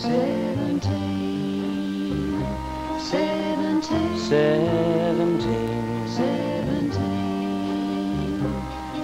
Seventeen, seventeen,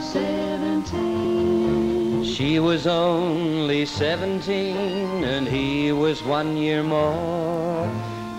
Seventeen. She was only seventeen and he was one year more.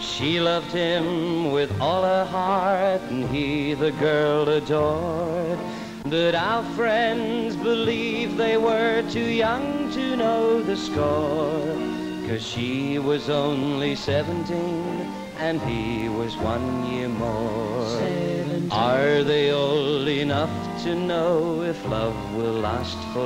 She loved him with all her heart and he the girl adored. But our friends believed they were too young to know the score. Cause she was only seventeen and he was one year more. Seventeen. Are they old enough to know if love will last for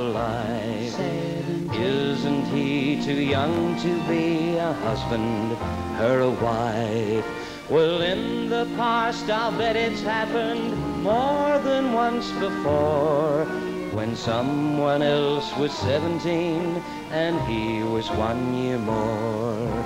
life? Seventeen. Isn't he too young to be a husband, her a wife? Well, in the past, I'll bet it's happened more than once before. When someone else was 17 and he was one year more.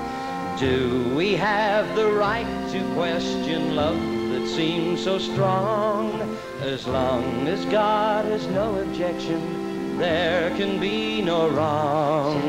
Do we have the right to question love that seems so strong? As long as God has no objection, there can be no wrong.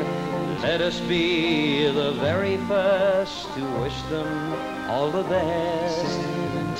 Let us be the very first to wish them all the best.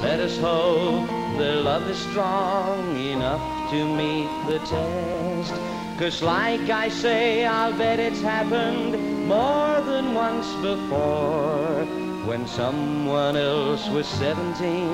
Let us hope their love is strong enough to meet the test. Cause like I say, I'll bet it's happened more than once before. When someone else was 17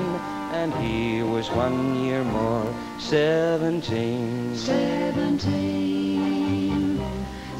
and he was one year more. 17. 17.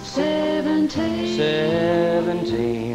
17. 17.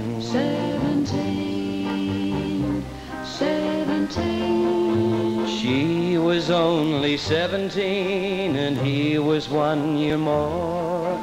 Was only 17 and he was one year more.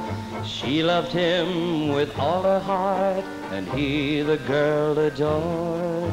She loved him with all her heart and he the girl adored.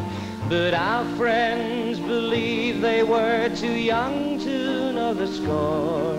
But our friends believed they were too young to know the score.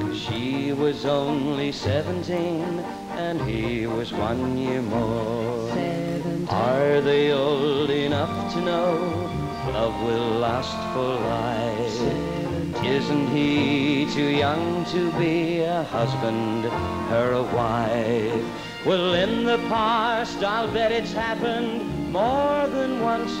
'Cause she was only 17 and he was one year more. Seventeen. Are they old enough to know love will last for life? Isn't he too young to be a husband, her a wife? Well, in the past, I'll bet it's happened more than once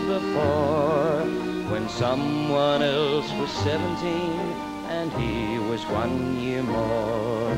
before. When someone else was 17 and he was one year more.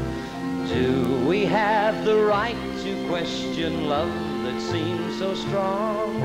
Do we have the right to question love that seems strong?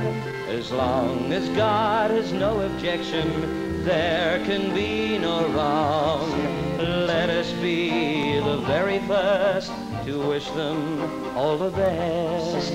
As long as God has no objection, there can be no wrong. Let us be the very first to wish them all the best.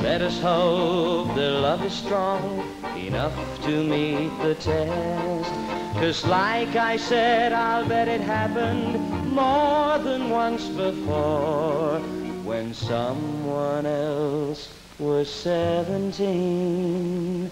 Let us hope their love is strong enough to meet the test. Cause like I said, I'll bet it happened more than once before when someone else was 17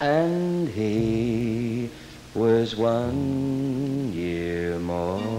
and he was one year more.